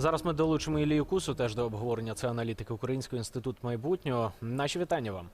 Зараз ми долучимо Ілію Кусу теж до обговорення. Це аналітик Українського інституту майбутнього. Наші вітання вам.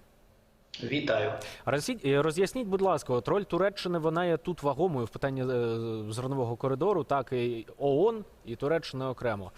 Вітаю. Роз'ясніть- е, будь ласка, от роль Туреччини вона є тут вагомою в питанні е, зернового коридору, так і ООН, і Туреччина окремо.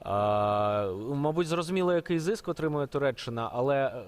А, мабуть, зрозуміло, який зиск отримує Туреччина, але е,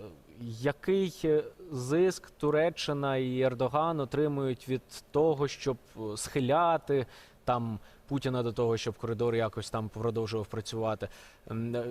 який зиск Туреччина і Ердоган отримують від того, щоб схиляти там Путіна до того, щоб коридор якось там продовжував працювати? Е,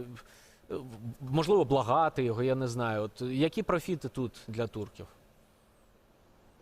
Можливо, благати його, я не знаю. От які профіти тут для турків?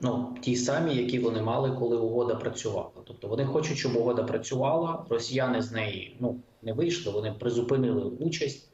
Ну ті самі, які вони мали, коли угода працювала. Тобто вони хочуть, щоб угода працювала. Росіяни з неї ну не вийшли. Вони призупинили участь.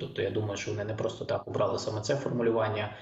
Тобто, я думаю, що вони не просто так обрали саме це формулювання.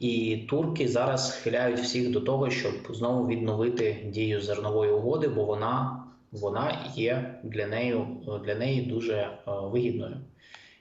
І турки зараз схиляють всіх до того, щоб знову відновити дію зернової угоди, бо вона, вона є для неї, для неї дуже е, вигідною.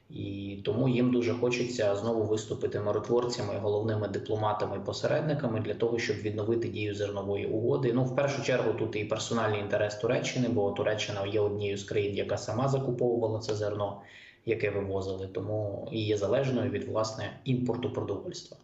І тому їм дуже хочеться знову виступити миротворцями, головними дипломатами і посередниками для того, щоб відновити дію зернової угоди. Ну, в першу чергу, тут і персональний інтерес Туреччини, бо Туреччина є однією з країн, яка сама закуповувала це зерно, яке вивозили, тому і є залежною від власне імпорту продовольства.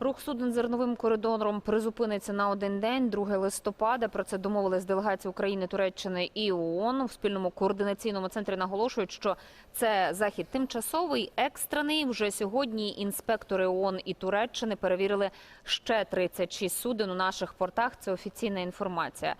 Рух суден зерновим коридором призупиниться на один день, 2 листопада. Про це домовились делегації України, Туреччини і ООН. У спільному координаційному центрі наголошують, що це захід тимчасовий, екстрений. Вже сьогодні інспектори ООН і Туреччини перевірили ще 36 суден у наших портах. Це офіційна інформація.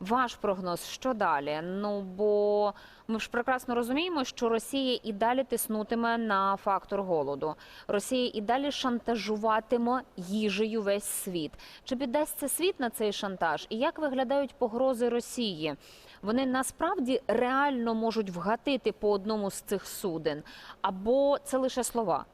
Ваш прогноз, що далі? Ну бо ми ж прекрасно розуміємо, що Росія і далі тиснутиме на фактор голоду. Росія і далі шантажуватиме їжею весь світ. Чи піддасться світ на цей шантаж? І як виглядають погрози Росії? Вони насправді реально можуть вгатити по одному з цих суден, або це лише слова?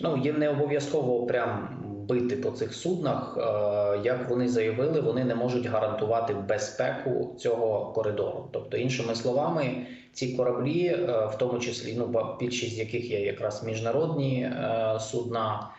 Ну їм не обов'язково прям бити по цих суднах. Е, Як вони заявили, вони не можуть гарантувати безпеку цього коридору. Тобто, іншими словами, ці кораблі, е, в тому числі ну більшість яких є якраз міжнародні е, судна,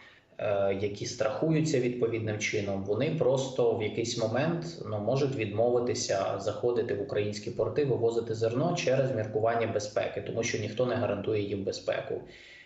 які страхуються відповідним чином, вони просто в якийсь момент ну можуть відмовитися заходити в українські порти, вивозити зерно через міркування безпеки, тому що ніхто не гарантує їм безпеку.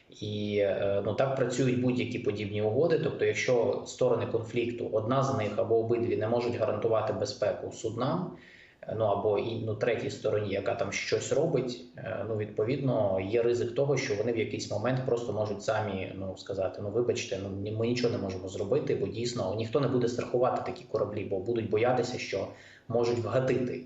І е, ну так працюють будь-які подібні угоди. Тобто, якщо сторони конфлікту, одна з них або обидві не можуть гарантувати безпеку суднам, е, ну або і ну третій стороні, яка там щось робить, е, ну відповідно є ризик того, що вони в якийсь момент просто можуть самі ну сказати: ну вибачте, ну ми нічого не можемо зробити, бо дійсно ніхто не буде страхувати такі кораблі, бо будуть боятися, що можуть вгатити,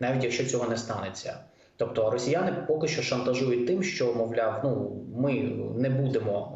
навіть якщо цього не станеться. Тобто росіяни поки що шантажують тим, що мовляв, ну ми не будемо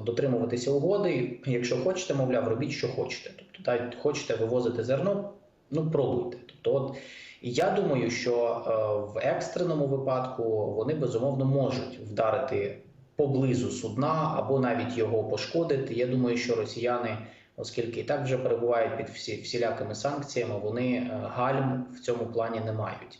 е- дотримуватися угоди. Якщо хочете, мовляв, робіть, що хочете. Тобто, та хочете вивозити зерно, ну пробуйте. Тобто, от я думаю, що е, в екстреному випадку вони безумовно можуть вдарити поблизу судна або навіть його пошкодити. Я думаю, що росіяни. Оскільки і так вже перебувають під всі всілякими санкціями, вони е, гальм в цьому плані не мають.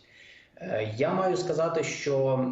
Е, Я маю сказати, що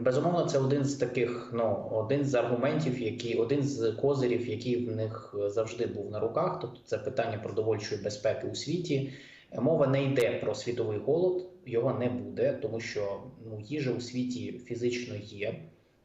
безумовно це один з таких, ну один з аргументів, які один з козирів, який в них завжди був на руках. Тобто це питання продовольчої безпеки у світі. Мова не йде про світовий голод, його не буде, тому що ну їжа у світі фізично є.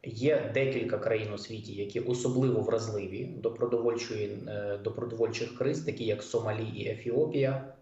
Є декілька країн у світі, які особливо вразливі до продовольчої е, до продовольчих криз, такі як Сомалі і Ефіопія,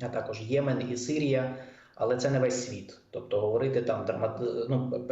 а також Ємен і Сирія. Але це не весь світ. Тобто говорити там драмат... ну,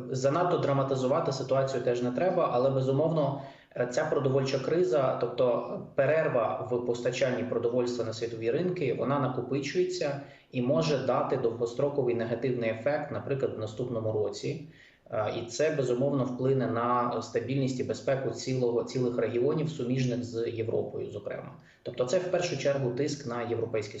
занадто драматизувати ситуацію теж не треба, але безумовно е, ця продовольча криза, тобто перерва в постачанні продовольства на світові ринки, вона накопичується і може дати довгостроковий негативний ефект, наприклад, в наступному році. Е, І це безумовно вплине на стабільність і безпеку цілого цілих регіонів, суміжних з Європою, зокрема. Тобто, це в першу чергу тиск на Європейський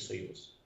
Союз.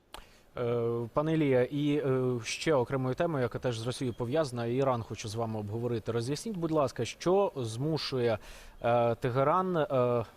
Е, Пане Ілія, і е, ще окремою темою, яка теж з Росією пов'язана, Іран хочу з вами обговорити. Роз'ясніть, будь ласка, що змушує е, Тегеран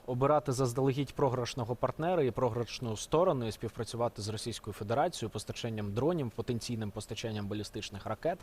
обирати заздалегідь програшного партнера і програшну сторону і співпрацювати з Російською Федерацією постачанням дронів, потенційним постачанням балістичних ракет.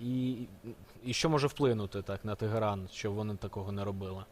І, і що може вплинути так на Тегеран, щоб вони такого не робили?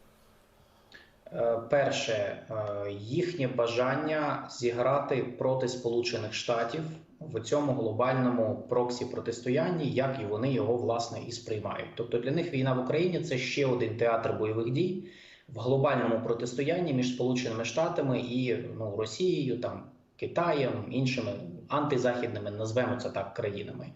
Е, Перше, е, їхнє бажання зіграти проти Сполучених Штатів в цьому глобальному проксі протистоянні, як і вони його власне і сприймають. Тобто для них війна в Україні це ще один театр бойових дій в глобальному протистоянні між Сполученими Штатами і ну, Росією, там Китаєм, іншими антизахідними, назвемо це так, країнами.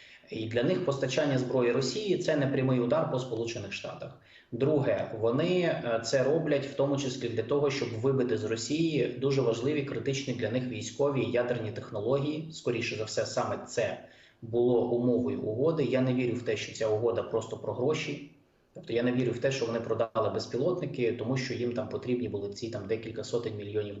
І для них постачання зброї Росії це не прямий удар по Сполучених Штатах. Друге, вони е, це роблять в тому числі для того, щоб вибити з Росії дуже важливі критичні для них військові і ядерні технології. Скоріше за все, саме це було умовою угоди. Я не вірю в те, що ця угода просто про гроші. Тобто я не вірю в те, що вони продали безпілотники, тому що їм там потрібні були ці там декілька сотень мільйонів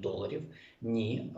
доларів. Ні,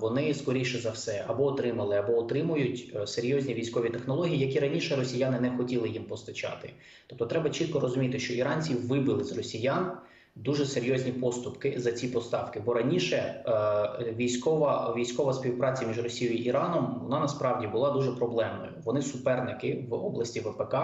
вони скоріше за все або отримали, або отримують е, серйозні військові технології, які раніше росіяни не хотіли їм постачати. Тобто треба чітко розуміти, що іранці вибили з росіян дуже серйозні поступки за ці поставки. Бо раніше е, військова військова співпраця між Росією і Іраном вона насправді була дуже проблемною. Вони суперники в області ВПК.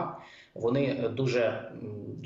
Вони дуже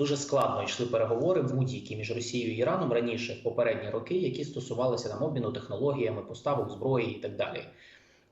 дуже складно йшли переговори будь-які між Росією і Іраном раніше в попередні роки, які стосувалися там обміну технологіями, поставок зброї і так далі.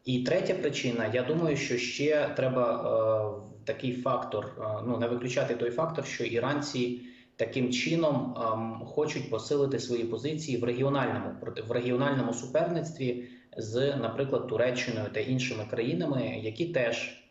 І третя причина, я думаю, що ще треба е, такий фактор, е, ну не виключати той фактор, що іранці таким чином ем, хочуть посилити свої позиції в регіональному в регіональному суперництві з, наприклад, Туреччиною та іншими країнами, які теж,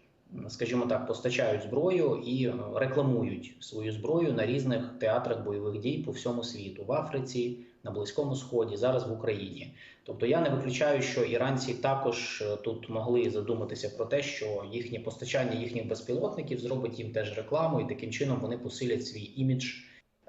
скажімо так, постачають зброю і е, рекламують свою зброю на різних театрах бойових дій по всьому світу в Африці, на Близькому Сході, зараз в Україні. Тобто я не виключаю, що іранці також е, тут могли задуматися про те, що їхнє постачання їхніх безпілотників зробить їм теж рекламу, і таким чином вони посилять свій імідж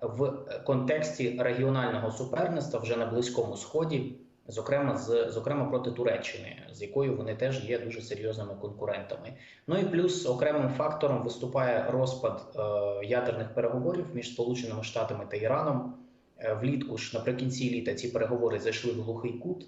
в контексті регіонального суперництва вже на близькому сході, зокрема з зокрема проти Туреччини, з якою вони теж є дуже серйозними конкурентами. Ну і плюс окремим фактором виступає розпад е, ядерних переговорів між Сполученими Штатами та Іраном. Е, Влітку ж наприкінці літа ці переговори зайшли в глухий кут.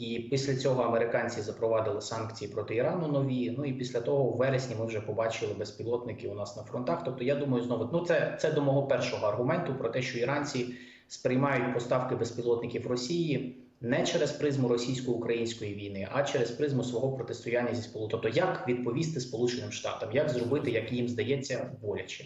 І після цього американці запровадили санкції проти Ірану нові. Ну і після того, в вересні, ми вже побачили безпілотники у нас на фронтах. Тобто, я думаю, знову ну це, це до мого першого аргументу про те, що іранці сприймають поставки безпілотників Росії не через призму російсько-української війни, а через призму свого протистояння зі сполу. Тобто, як відповісти Сполученим Штатам, як зробити, як їм здається, боляче.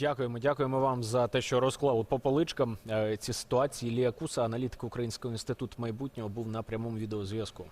Дякуємо, дякуємо вам за те, що розклав по поличкам е, ці ситуації. Лія Куса, аналітик Українського інституту майбутнього, був на прямому відеозв'язку.